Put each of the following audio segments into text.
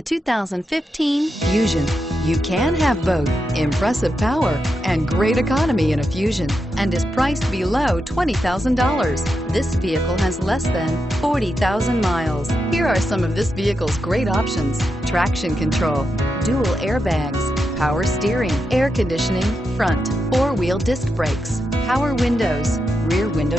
The 2015 Fusion. You can have both impressive power and great economy in a Fusion and is priced below $20,000. This vehicle has less than 40,000 miles. Here are some of this vehicle's great options. Traction control, dual airbags, power steering, air conditioning, front, four-wheel disc brakes, power windows, rear window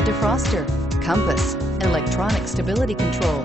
defroster, compass, electronic stability control,